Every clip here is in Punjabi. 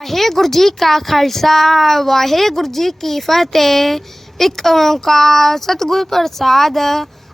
ਵਾਹਿਗੁਰੂ ਜੀ ਕਾ ਖਾਲਸਾ, ਵਾਹਿਗੁਰੂ ਜੀ ਕੀ ਫਤਿਹ। ਇੱਕ ਓੰਕਾਰ ਸਤਿਗੁਰ ਪ੍ਰਸਾਦ,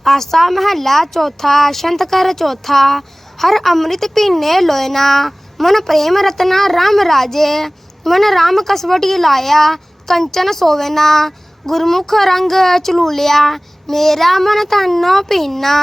ਆਸਾ ਮਹੱਲਾ ਚੌਥਾ ਸ਼ੰਤ ਕਰ ਚੌਥਾ। ਹਰ ਅੰਮ੍ਰਿਤ ਪੀਨੇ ਲੋਇਨਾ ਮਨ ਪ੍ਰੇਮ ਰਤਨਾ RAM ਰਾਜੇ। ਮਨ RAM ਕਸਵਟੀ ਲਾਇਆ, ਕੰਚਨ ਸੋਵੇਨਾ ਗੁਰਮੁਖ ਰੰਗ ਚਲੂਲਿਆ ਮੇਰਾ ਮਨ ਤਨੋ ਪੀਨਾ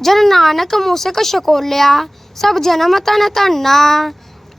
ਜਨ ਨਾਨਕ ਮੂਸਕ ਸ਼ਕੋਲਿਆ ਸਭ ਜਨਮ ਤਨ ਧੰਨਾ।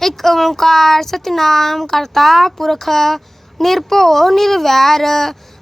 ਇੱਕ ਓੰਕਾਰ ਸਤਨਾਮ ਕਰਤਾ ਪੁਰਖ, ਨਿਰਭਉ ਨਿਰਵੈਰ,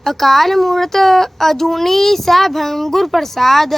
ਅਕਾਲ ਮੂਰਤ ਅਜੂਨੀ ਸੈਭੰ ਗੁਰ ਪ੍ਰਸਾਦ,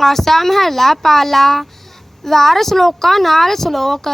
ਆਸਾ ਮਹੱਲਾ ਪਾਲਾ, ਵਾਰ ਸ਼ਲੋਕਾਂ ਨਾਲ ਸ਼ਲੋਕ,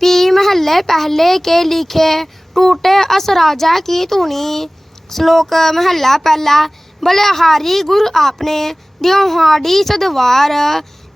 ਪੀ ਮਹੱਲੇ ਪਹਿਲੇ ਕੇ ਲਿਖੇ, ਟੂਟੇ ਅਸ ਰਾਜਾ ਕੀ ਧੂਣੀ। ਸ਼ਲੋਕ ਮਹੱਲਾ ਪਹਿਲਾ, ਬਲਿਹਾਰੀ ਗੁਰ ਆਪਨੇ, ਦਿਉ ਹਾੜੀ ਸਦਵਾਰ,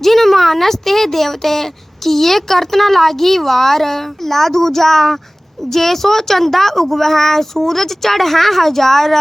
ਜਿਨ ਮਾਨਸ ਤੇ ਦੇਵਤੇ ਕੀਏ ਕਰਤ ਨਾ ਲਾਗੀ ਵਾਰ। ਲਾ ਦੂਜਾ, ਜੇ ਸੋ ਚੰਦਾ ਉਗਵਹਿ, ਸੂਰਜ ਚੜ ਹੈ ਹਜ਼ਾਰ,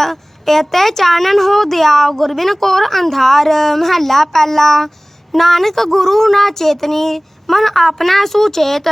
ਇਤੇ ਚਾਨਣ ਹੋ ਦਿਆ ਗੁਰਬਿਨ ਕੋਰ ਅੰਧਾਰ। ਮਹੱਲਾ ਪਹਿਲਾ, ਨਾਨਕ ਗੁਰੂ ਨਾ ਚੇਤਨੀ, ਮਨ ਆਪਣਾ ਸੁਚੇਤ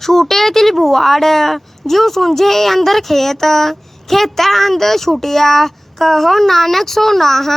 ਛੂਟੇ ਤਿਲ ਬੁਆੜ, ਜਿਉ ਸੁੰਝੇ ਅੰਦਰ ਖੇਤ। ਖੇਤਾ ਅੰਦ ਛੁਟਿਆ, ਕਹੋ ਨਾਨਕ ਸੋ ਨਾਹ,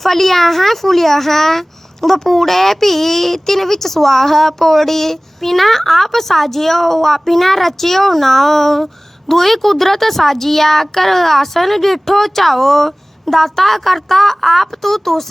ਫਲਿਆ ਹੈ ਫੁਲਿਆ ਹੈ। ਬਪੂੜੇ ਭੀ ਤਿਨ ਵਿੱਚ ਸੁਆਹ ਪੋੜੀ। ਬਿਨਾ ਆਪ ਸਾਜਿਓ ਆਪਿਨਾ ਰਚਿਓ ਨਾਉ। ਦੁਈ ਕੁਦਰਤ ਸਾਜਿਆ ਕਰ ਆਸਨ ਡਿਠੋ ਚਾਓ ਦਾਤਾ ਕਰਤਾ ਆਪ ਤੂ ਤੁਸ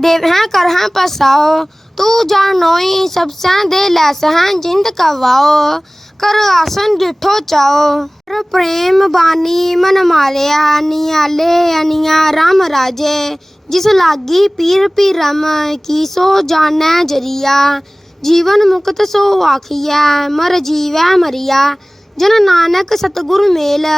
ਦੇਵ ਹੈ ਕਰ ਹੈ ਪਸਾਓ ਤੂੰ ਜਾਣੋਈ ਸਭ ਸਾਂ ਦੇ ਲੈਸ ਹੈ ਜਿੰਦ ਕਵਾਓ ਕਰ ਆਸਨ ਡਿਠੋ ਚਾਓ। ਕਰ ਪ੍ਰੇਮ ਬਾਨੀ ਮਨ ਮਾਲਿਆ, ਨਿਆਲੇ ਅਨੀਆ ਰਾਮ ਰਾਜੇ। ਜਿਸ ਲਾਗੀ ਪੀਰ ਪੀਰਮ, ਕੀ ਸੋ ਜਾਣੈ ਜਰੀਆ। ਜੀਵਨ ਮੁਕਤ ਸੋ ਆਖੀਐ, ਮਰ ਜੀਵੈ ਮਰੀਆ। ਜਨ ਨਾਨਕ ਸਤਿਗੁਰ ਮੇਲ,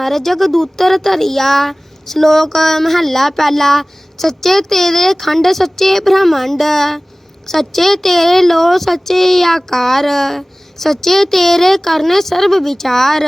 ਹਰ ਜਗ ਦੂਤਰ ਧਰੀਆ। ਸ਼ਲੋਕ ਮਹੱਲਾ ਪਹਿਲਾ, ਸੱਚੇ ਤੇਰੇ ਖੰਡ, ਸੱਚੇ ਬ੍ਰਹਮੰਡ। ਸੱਚੇ ਤੇਰੇ ਲੋ ਸੱਚੇ ਆਕਾਰ। ਸੱਚੇ ਤੇਰੇ ਕਰਨ ਸਰਬ ਵਿਚਾਰ।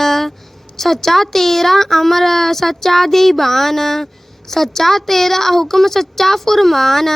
ਸੱਚਾ ਤੇਰਾ ਅਮਰ, ਸੱਚਾ ਦੀਵਾਨ ਸੱਚਾ ਤੇਰਾ ਹੁਕਮ, ਸੱਚਾ ਫੁਰਮਾਨ।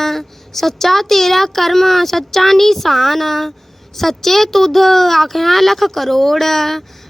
ਸੱਚਾ ਤੇਰਾ ਕਰਮ, ਸੱਚਾ ਨਿਸ਼ਾਨ। ਸੱਚੇ ਤੁਧ ਆਖਿਆ ਲਖ ਕਰੋੜ।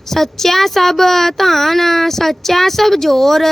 ਸੱਚਾ ਸਭ ਧਾਨ ਸੱਚਾ ਸਭ ਜੋਰ।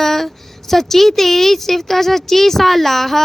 ਸੱਚੀ ਤੇਰੀ ਸਿਫਤ, ਸੱਚੀ ਸਲਾਹ।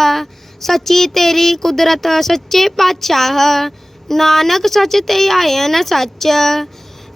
ਸੱਚੀ ਤੇਰੀ ਕੁਦਰਤ, ਸੱਚੇ ਪਾਤਸ਼ਾਹ। ਨਾਨਕ ਸੱਚ ਤੇ ਆਇਨ ਸੱਚ।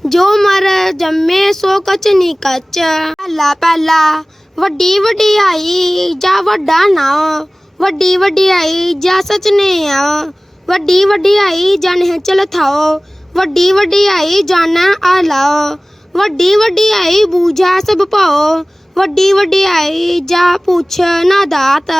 ਜੋ ਮਰ ਜੰਮੇ ਸੋ ਕਚ ਨੀ ਕਚ। ਪਹਿਲਾ ਪਹਿਲਾ ਵੱਡੀ ਵਡਿਆਈ ਜਾਂ ਵੱਡਾ ਨਾਮ ਵੱਡੀ ਵਡਿਆਈ ਜਾਂ ਸਚ ਨੇ ਆ। ਵੱਡੀ ਵਡਿਆਈ ਜਨ ਚਲ ਥਾਓ। ਵੱਡੀ ਵਡਿਆਈ ਜਾਣਾ ਆ ਲਾਓ ਵੱਡੀ ਵਡਿਆਈ ਬੂਝਾ ਸਭ ਪਾਓ ਵੱਡੀ ਵਡਿਆਈ ਜਾ ਪੁੱਛ ਨਾ ਦਾਤ।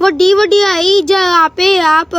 ਵੱਡੀ ਆਈ ਜਾ ਆਪੇ ਆਪ।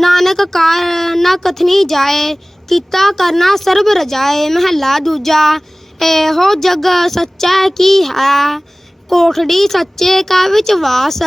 ਨਾਨਕ ਕਾਰ ਨਾ ਕਥਨੀ ਜਾਏ, ਕੀਤਾ ਕਰਨਾ ਸਰਬ ਰਜਾਏ, ਮਹੱਲਾ ਦੂਜਾ, ਇਹੋ ਜਗ ਸੱਚਾ ਕੀ ਹੈ? ਕੋਠੜੀ ਸੱਚੇ ਕਾ ਵਿੱਚ ਵਾਸ,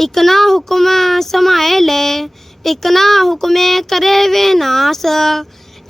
ਇਕ ਨਾ ਹੁਕਮ ਸਮਾਏ ਲੈ, ਇਕ ਨਾ ਹੁਕਮੇ ਕਰੇ ਵਿਨਾਸ਼,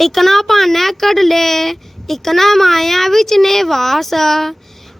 ਇਕ ਨਾ ਭਾਨੈ ਕਢ ਲੈ, ਇਕ ਨਾ ਮਾਇਆ ਵਿੱਚ ਨਿਵਾਸ,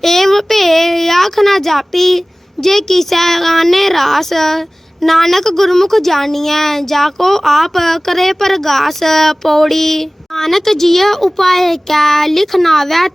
ਏਵ ਭੇ ਆਖ ਨਾ ਜਾਪੀ, ਜੇ ਕੀਸੈ ਗਾਨੇ ਰਾਸ ਨਾਨਕ ਗੁਰਮੁਖ ਜਾਣੀਐ, ਜਾ ਕੋ ਆਪ ਕਰੇ ਪ੍ਰਗਾਸ ਪੌੜੀ। ਨਾਨਕ ਜੀਅ ਉਪਾਏ ਕੈ, ਲਿਖ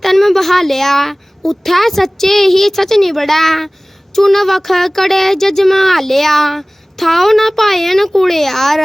ਤਨ ਬਹਾਲਿਆ। ਉਥੈ ਸੱਚੇ ਹੀ ਸਚ ਨਿਬੜੈ ਚੁਨ ਵਖ ਕੜੇ ਜਜਮਾ ਲਿਆ ਥਾਉ ਨਾ ਪਾਇਨ ਕੁੜਿਆਰ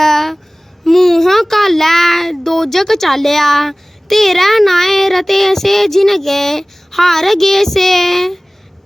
ਮੂੰਹ ਕਾਲੈ ਦੋਜਕ ਚਾਲਿਆ। ਤੇਰਾ ਨਾਏ ਰਤੇ ਸੇ ਜਿਨ ਗਏ, ਹਾਰ ਗੇ ਸੇ,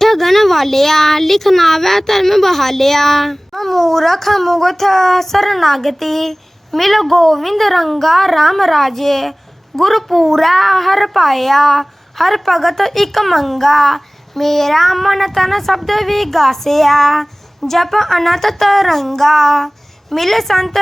ਠਗਨ ਵਾਲਿਆ। ਲਿਖਣਾਵੈ ਧਰਮ ਬਹਾਲਿਆ। ਮੂਰਖ ਮੁਗਥ ਸਰਨਾਗਤੀ ਮਿਲ ਗੋਵਿੰਦ ਰੰਗਾ RAM ਰਾਜੇ। ਗੁਰ ਪੂਰਾ ਹਰ ਪਾਇਆ, ਹਰ ਭਗਤ ਇਕ ਮੰਗਾ। ਮੇਰਾ ਮਨ ਤਨ ਸ਼ਬਦ ਵੀ ਗਾਸਿਆ, ਜਪ ਅਨੰਤ ਤਰੰਗਾ। ਮਿਲ ਸੰਤ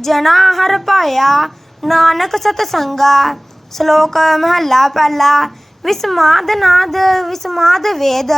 ਜਨਾ ਹਰ ਪਾਇਆ, ਨਾਨਕ ਸਤ ਸੰਗਾ ਸ਼ਲੋਕ ਮਹੱਲਾ ਪਹਿਲਾ, ਵਿਸਮਾਦ ਨਾਦ, ਵਿਸਮਾਦ ਵੇਦ।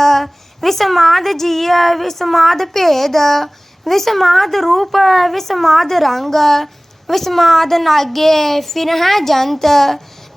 ਵਿਸਮਾਦ ਜੀਅ ਵਿਸਮਾਦ ਭੇਦ। ਵਿਸਮਾਦ ਰੂਪ, ਵਿਸਮਾਦ ਰੰਗ, ਵਿਸਮਾਦ ਨਾਗੇ ਫਿਰ ਹੈ ਜੰਤ,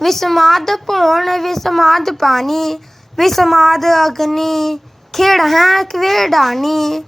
ਵਿਸਮਾਦ ਭੋਣ, ਵਿਸਮਾਦ ਪਾਣੀ, ਵਿਸਮਾਦ ਅਗਨੀ, ਖੇੜ ਹੈ ਕਵੇੜਾਨੀ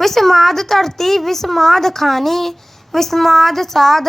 ਵਿਸਮਾਦ ਧਰਤੀ, ਵਿਸਮਾਦ ਖਾਨੀ ਵਿਸਮਾਦ ਸਾਧ,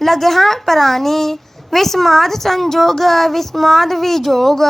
ਲਗ ਪ੍ਰਾਣੀ, ਵਿਸਮਾਦ ਸੰਜੋਗ, ਵਿਸਮਾਦ ਵਿਜੋਗ,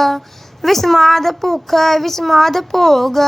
ਵਿਸਮਾਦ ਭੁੱਖ, ਵਿਸਮਾਦ ਭੋਗ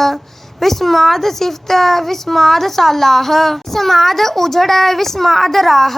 ਵਿਸਮਾਦ ਸਿਫਤ ਵਿਸਮਾਦ ਸਾਲਾਹ। ਵਿਸਮਾਦ ਉਜੜ, ਵਿਸਮਾਦ ਰਾਹ।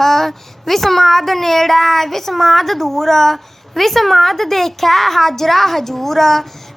ਵਿਸਮਾਦ ਨੇੜਾ, ਵਿਸਮਾਦ ਦੂਰ। ਵਿਸਮਾਦ ਦੇਖੈ ਹਾਜਰਾ ਹਜੂਰ।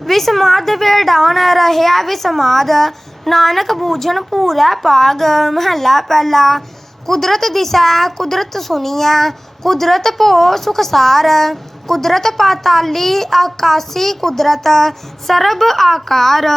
ਵਿਸਮਾਦ ਵੇੜਾਉਣ ਰਹਿਆ ਵਿਸਮਾਦ। ਨਾਨਕ ਬੂਝਣ ਭੂਰੈ ਪਾਗ ਮਹੱਲਾ ਪਹਿਲਾ। ਕੁਦਰਤ ਦਿਸੈ, ਕੁਦਰਤ ਸੁਣੀਐ ਕੁਦਰਤ ਭੋ ਸੁਖਸਾਰ ਕੁਦਰਤ ਪਾਤਾਲੀ ਆਕਾਸੀ ਕੁਦਰਤ, ਸਰਬ ਆਕਾਰ।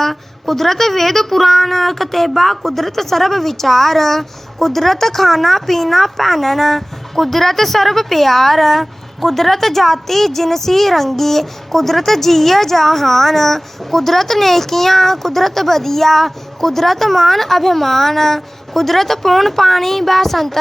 ਕੁਦਰਤ ਵੇਦ ਪੁਰਾਣ ਕਤੇਬਾ, ਕੁਦਰਤ ਸਰਬ ਵਿਚਾਰ। ਕੁਦਰਤ ਖਾਣਾ ਪੀਣਾ ਪਹਿਨਣ ਕੁਦਰਤ ਸਰਬ ਪਿਆਰ। ਕੁਦਰਤ ਜਾਤੀ ਜਿਨਸੀ ਰੰਗੀ, ਕੁਦਰਤ ਜੀਏ ਜਹਾਨ ਕੁਦਰਤ ਨੇਕੀਆਂ, ਕੁਦਰਤ ਬਦੀਆ ਕੁਦਰਤ ਮਾਨ ਅਭਿਮਾਨ। ਕੁਦਰਤ ਪੌਣ ਪਾਣੀ ਬਸੰਤ,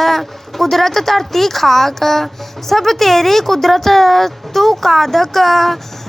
ਕੁਦਰਤ ਧਰਤੀ ਖਾਕ, ਸਭ ਤੇਰੀ ਕੁਦਰਤ ਤੂੰ ਕਾਦਕ,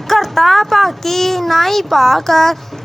ਕਰਤਾ ਭਾਕੀ ਨਾਈ ਪਾਕ,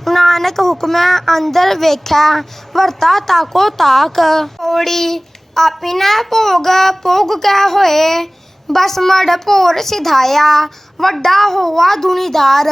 ਨਾਨਕ ਹੁਕਮੈ ਅੰਦਰ ਵੇਖੈ, ਵਰਤਾ ਤਾਕੋ ਤਾਕ। ਓੜੀ ਆਪਿਨੈ ਭੋਗ ਭੋਗ ਕਹਿ ਹੋਏ, ਬਸ ਮੜ ਭੋਰ ਸਿਧਾਇਆ, ਵੱਡਾ ਹੋਆ ਦੁਨੀਦਾਰ।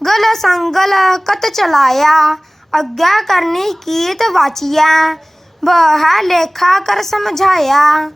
ਗਲ ਸੰਗਲ ਕਤ ਚਲਾਇਆ, ਅੱਗਾ ਕਰਨੀ ਕੀਤ ਵਾਚੀਐ ਬਹ ਲੇਖਾ ਕਰ ਸਮਝਾਇਆ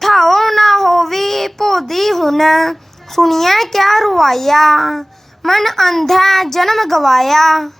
ਠਾਓ ਨਾ ਹੋਵੀ ਭੋਦੀ ਹੁਣ ਸੁਣੀਐ ਕਿਆ ਰੁਆਇਆ ਮਨ ਅੰਧਾ ਜਨਮ ਗਵਾਇਆ